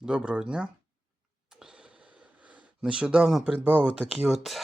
Доброго дня. Нещодавно придбав отакий от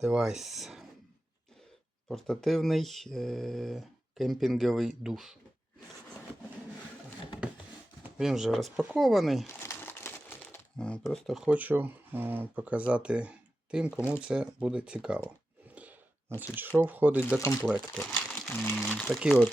девайс. Портативний е- кемпінговий душ. Він вже розпакований. Е, Просто хочу е, показати тим, кому це буде цікаво. Значить, що входить до комплекту? Такий от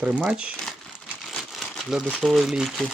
тримач для душової лійки.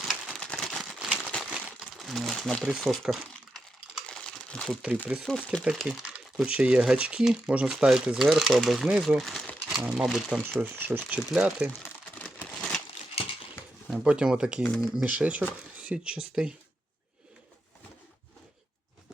На присосках. Тут три присоски такі. Тут ще є гачки, можна ставити зверху або знизу. Мабуть, там щось, щось чіпляти. Потім отакий мішечок сітчастий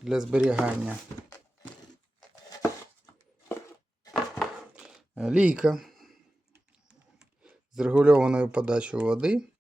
для зберігання. Е, Лійка з регульованою подачею води.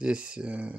Здесь э,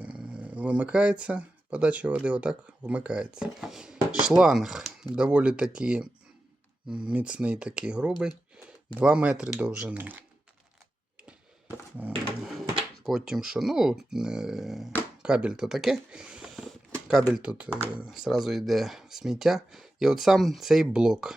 вимикається подача води, отак вмикається. Шланг доволі таки міцний, такий грубий, 2 метри довжини. Е, Потім що, ну, кабель то таке. Кабель тут зразу йде в сміття. І от сам цей блок.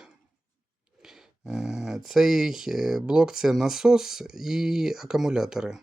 Е, Цей блок це насос і акумулятори.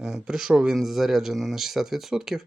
Е, Прийшов він заряджений на 60%.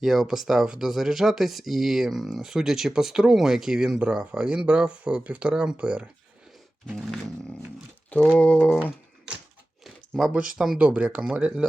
Я його поставив дозаряджатись, і судячи по струму, який він брав, а він брав е, 1,5 ампери, то, мабуть, там добрі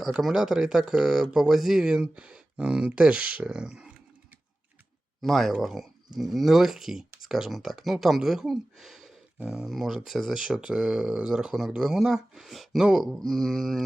акумулятори, і так е, по вазі він теж е, має вагу. Нелегкий, скажімо так. Ну, там двигун. Е, Може, це за счет, е, за рахунок двигуна. Ну,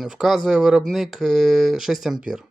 вказує виробник е, 6 ампер.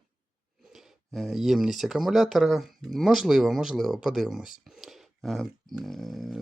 Е, Ємність акумулятора. Можливо, можливо, подивимось.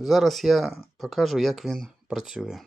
Зараз я покажу, як він працює.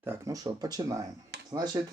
Так, ну що, починаємо. Значить,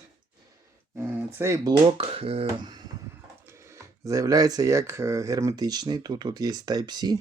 цей блок заявляється як герметичний. Тут, тут є Type-C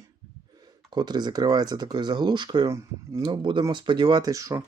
котрий закривається такою заглушкою. Ну, будемо сподіватися, що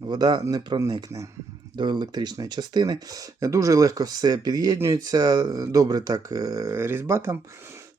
вода не проникне до електричної частини. Дуже легко все під'єднується. Добре так е, різьба там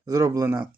зроблена.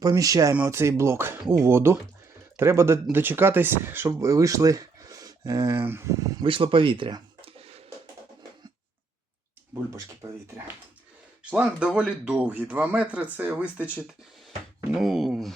Поміщаємо оцей блок у воду. Треба дочекатись, щоб вийшли, е, вийшло повітря. Бульбашки повітря. Шланг доволі довгий. 2 метри це вистачить. Ну,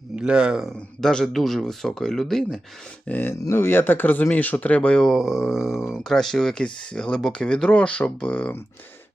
для навіть дуже високої людини. Е, Ну, я так розумію, що треба його е, краще в якесь глибоке відро, щоб е,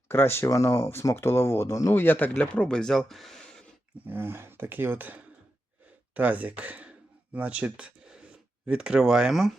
краще воно всмоктало воду. Ну, я так для проби взяв такий от тазик. Значить, відкриваємо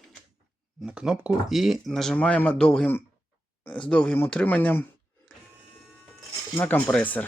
на кнопку і нажимаємо довгим, з довгим утриманням на компресор.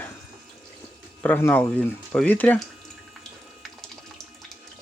Прогнав він повітря.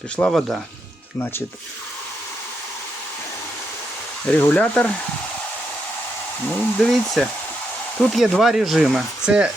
Пішла вода. Значить, регулятор. Ну, дивіться. Тут є два режими. Це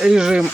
режим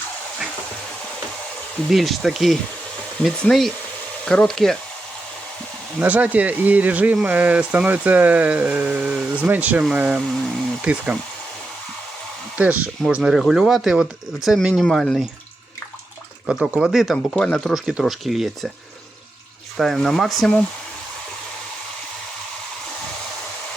більш такий міцний, коротке нажаття і режим е, становиться е, з меншим е, тиском. Теж можна регулювати. От це мінімальний поток води, там буквально трошки-трошки лється. Ставимо на максимум.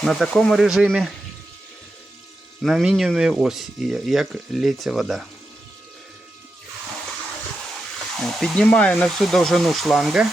На такому режимі на мінімумі ось і- як лється вода. О, Піднімаю на всю довжину шланга.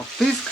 О, Тиск.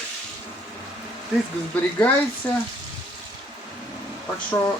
Тиск зберігається. Так що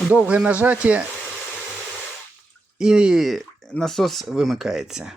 довге нажаття І насос вимикається.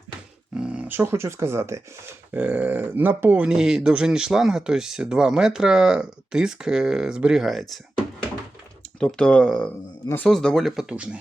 Що хочу сказати? Е, На повній довжині шланга, тобто 2 метра, тиск е, зберігається. Тобто е, насос доволі потужний.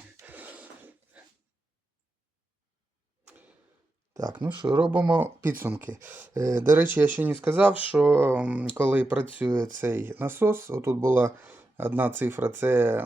Так, ну що, робимо підсумки. До речі, я ще не сказав, що коли працює цей насос, отут була одна цифра, це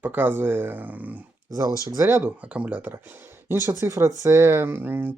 показує залишок заряду акумулятора. Інша цифра це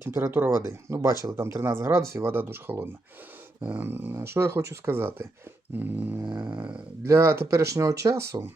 температура води. Ну, бачили, там 13 градусів, вода дуже холодна. Ем, Що я хочу сказати? Для теперішнього часу,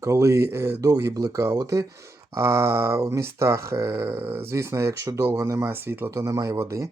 коли е, довгі блекаути, а в містах, е, звісно, якщо довго немає світла, то немає води.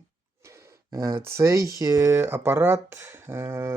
Е, Цей апарат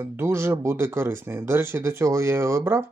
дуже буде корисний. До речі, до цього я його обрав.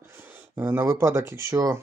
На випадок, якщо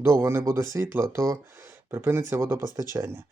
довго не буде світла, то припиниться водопостачання.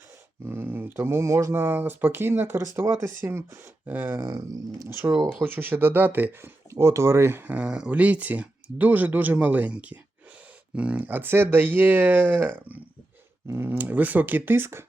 Тому можна спокійно користуватися. Е, Що хочу ще додати, отвори е, в лійці дуже-дуже маленькі. А це дає високий тиск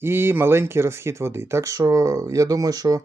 і маленький розхід води. Так що я думаю, що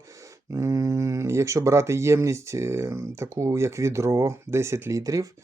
якщо брати ємність е, таку, як відро, 10 літрів,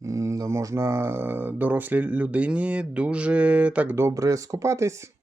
можна е, дорослій людині дуже так добре скупатись.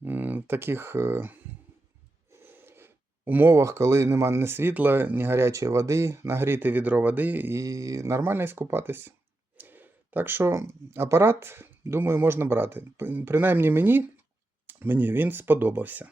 В таких е, умовах, коли нема ні світла, ні гарячої води, нагріти відро води і нормально іскупатись. Так що апарат, думаю, можна брати. Принаймні мені, мені він сподобався.